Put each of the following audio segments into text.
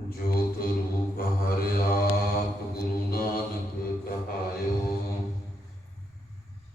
ਜੋਤ ਰੂਪ ਹਰਿ ਆਪ ਗੁਰੂ ਨਾਨਕ ਕਹਾਇਓ।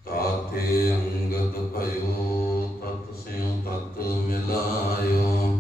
ਤਾਤੇ ਅੰਗਦ ਭਇਓ, ਤਤ ਸਿਉ ਤਤ ਮਿਲਾਇਓ।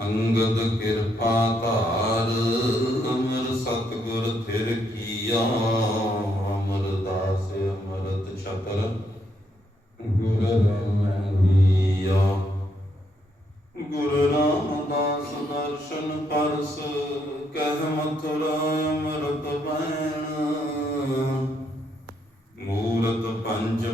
ਅੰਗਦ ਕਿਰਪਾ ਧਾਰ, ਅਮਰ ਸਤਗੁਰ ਥਿਰ ਕੀਆ। ਅਮਰਦਾਸ ਅਮਰਤ ਛਤਰ, ਗੁਰ ਰਮਣੀਆ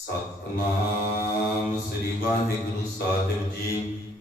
ਸਤਨਾਮ ਸ੍ਰੀ ਵਾਹਿਗੁਰੂ ਸਾਹਿਬ ਜੀ।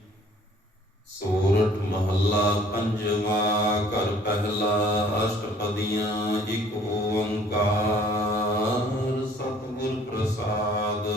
ਸੋਰਠ ਮਹੱਲਾ ਪੰਜਵਾ, ਘਰ ਪਹਿਲਾ, ਅਸ਼ਟਪਦੀਆਂ, ਇੱਕ ਓੰਕਾਰ, ਸਤਿਗੁਰ ਪ੍ਰਸਾਦ।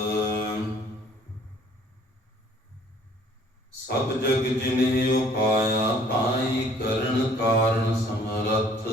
ਸਭ ਜਗ ਜਿਨੇ ਉਪਾਇਆ, ਪਾਈ ਕਰਨ ਕਾਰਨ ਸਮਰੱਥ।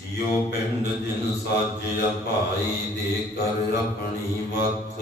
ਜਿਉ ਪਿੰਡ ਜਿਨ ਸਾਜਿਆ ਭਾਈ ਦੇ ਕਰ ਆਪਣੀ ਵਥ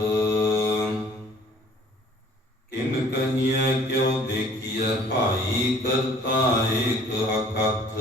ਕਿਨ ਕਹੀਐ ਕਿਉ ਦੇਖੀਐ ਭਾਈ ਕਰਤਾ ਏਕ ਅਕਥ।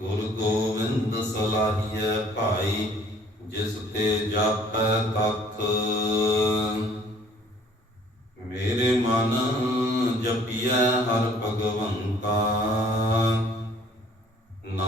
ਗੁਰ ਗੋਬਿੰਦ ਸਲਾਹੀਐ ਭਾਈ ਜਿਸ ਤੇ ਜਾਪੈ ਤਤ ਮੇਰੇ ਮਨ ਜਪੀਐ ਹਰ ਭਗਵੰਤਾ।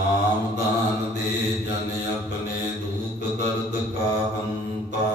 ਨਾਮ ਦੇ ਜਨ ਆਪਣੇ ਦੁਖ ਦਰਦ ਕਾ ਹੰਤਾ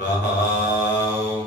ਰਹਾਉ,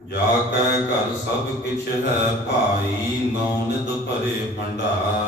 ਜਾ ਕੈ ਘਰ ਸਭ ਕਿਛ ਹੈ ਭਾਈ, ਨੌ ਭਰੇ ਭੰਡਾਰ।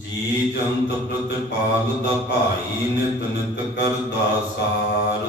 ਜੀ ਜੰਤ ਪ੍ਰਤਪਾਲ ਦਾ ਭਾਈ ਨਿਤ ਨਿਤ ਕਰਦਾ ਸਾਰ।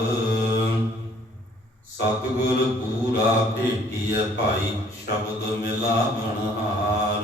ਸਤਿਗੁਰ ਪੂਰਾ ਭੇਟੀਐ ਭਾਈ, ਸ਼ਬਦ ਮਿਲਾਵਣ ਹਾਰ।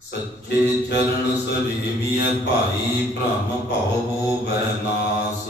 ਸੱਚੇ ਚਰਨ ਸਰੀਵੀਐ ਭਾਈ, ਭ੍ਰਮ ਭਉ ਹੋਵੈ ਨਾਸ।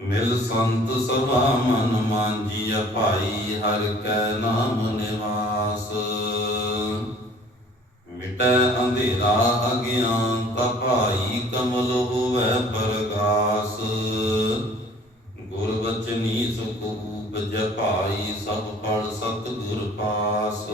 ਮਿਲ ਸੰਤ ਸਭਾ ਮਨ ਮਾਂਜੀਐ ਭਾਈ, ਹਰ ਕੈ ਨਾਮ ਮਿਟੈ ਅੰਧੇਰਾ ਅਗਿਆਨਤਾ ਭਾਈ ਕਮਲ ਹੋਵੈ ਪ੍ਰਗਾਸ। ਗੁਰ ਬਚਨੀ ਸੁਖ ਉਪਜ ਭਾਈ, ਸਭ ਫਲ ਸਤ ਗੁਰ ਪਾਸ।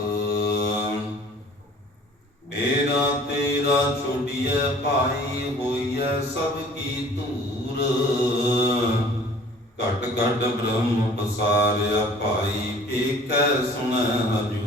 ਮੇਰਾ ਤੇਰਾ ਛੋੜੀਐ ਭਾਈ, ਹੋਈਐ ਸਭ ਕੀ ਧੂਰ। ਘਟ ਘਟ ਬ੍ਰਹਮ ਪਸਾਰਿਆ ਭਾਈ, ਏਕੈ ਸੁਣੈ ਹਜੂ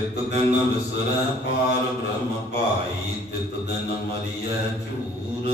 ਜਿਤ ਦਿਨ ਵਿਸਰੈ ਪਾਰ ਬ੍ਰਹਮ ਭਾਈ, ਤਿਤ ਦਿਨ ਮਰੀਐ ਝੂਰ।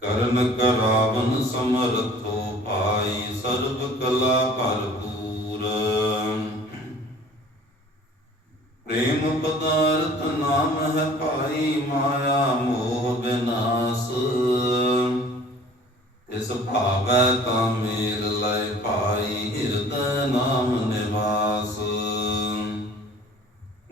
ਕਰਨ ਕਰਾਵਨ ਸਮਰਥੋ ਭਾਈ, ਸਰਬ ਕਲਾ ਭਰਪੂਰ। ਪ੍ਰੇਮ ਪਦਾਰਥ ਨਾਮ ਹੈ ਭਾਈ, ਮਾਇਆ ਮੋਹ ਬਿਨਾਸ਼। ਇਸ ਭਾਵੈ ਤਾਂ ਮੇਰ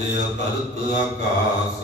ਭਾਈ ਧਰਤ ਆਕਾਸ।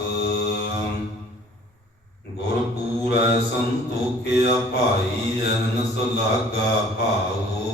ਗੁਰ ਪੂਰੈ ਸੰਤੋਖਿਆ ਭਾਈ ਅਹਨਸ ਲਾਗਾ ਭਾਉ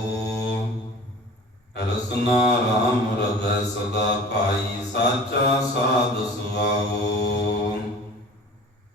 ਰਸਨਾ ਰਾਮ ਰਵੈ ਸਦਾ ਭਾਈ, ਸਾਚਾ ਸਾਧ ਸੁਆਓ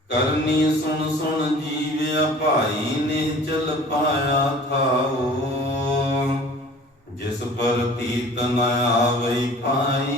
ਕਰਨੀ ਸੁਣ ਸੁਣ ਜੀਵਿਆ ਭਾਈ ਨੇ ਚਲ ਪਾਇਆ ਥਾਓ ਜਿਸ ਪਰ ਤੀਤ ਨ ਆਵਈ ਭਾਈ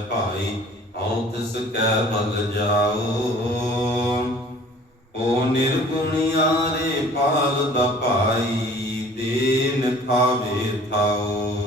ਭਾਈ, ਹਉ ਤਿਸ ਕੈ ਬਲ ਜਾਓ। ਓ ਨਿਰਗੁਣਿਆਰੇ ਪਾਲ ਦਾ ਭਾਈ, ਦੇਨ ਥਾਵੇ ਥਾਓ।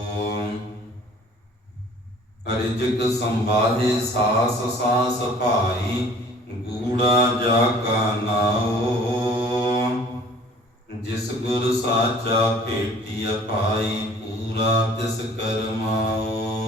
ਅਰਿਜਕ ਸੰਭਾਲੇ ਸਾਸ ਸਾਸ ਭਾਈ, ਗੂੜਾ ਜਾ ਕਾ ਨਾਓ। ਜਿਸ ਗੁਰ ਸਾਚਾ ਭੇਟਿਆ ਪਾਈ ਪੂਰਾ ਤਿਸ ਕਰਮਾਓ।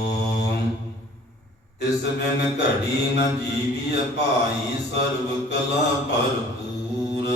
ਤਿਸ ਬਿਨ ਘੜੀ ਨ ਜੀਵੀ ਭਾਈ ਸਰਬ ਕਲਾ ਭਰਪੂਰ।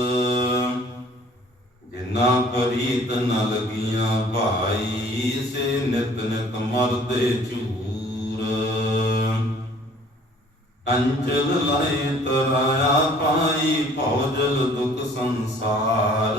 ਜਿਨਾ ਪਰੀਤ ਨ ਲਗੀਆਂ ਭਾਈ, ਸੇ ਨਿਤ ਨਿਤ ਮਰਦੇ ਝੂਰ। ਅੰਚਲ ਲਾਏ ਤਰਾਇਆ ਪਾਈ ਭੌਜਲ ਦੁਖ ਸੰਸਾਰ।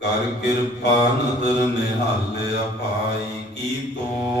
ਕਰ ਕਿਰਪਾ ਨਦਰ ਨਿਹਾਲਿਆ ਪਾਈ ਕੀ ਤੋਨ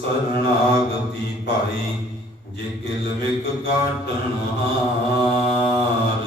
ਸਰਣਾਗਤੀ ਪਾਈ ਜੇ ਕਿਲ ਵਿਕ ਕਾਟਣ ਹਾਰ।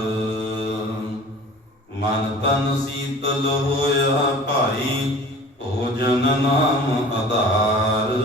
ਮਨ ਤਨ ਸੀਤਲ ਹੋਇਆ ਭਾਈ ਭੋਜਨ ਨਾਮ ਆਧਾਰ।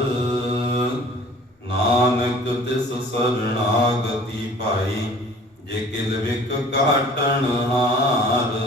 ਨਾਨਕ ਤਿਸ ਸਰਣਾਗਤੀ ਪਾਈ ਜੇ ਕਿਲ ਵਿਕ ਕਾਟਣ ਹਾਰ।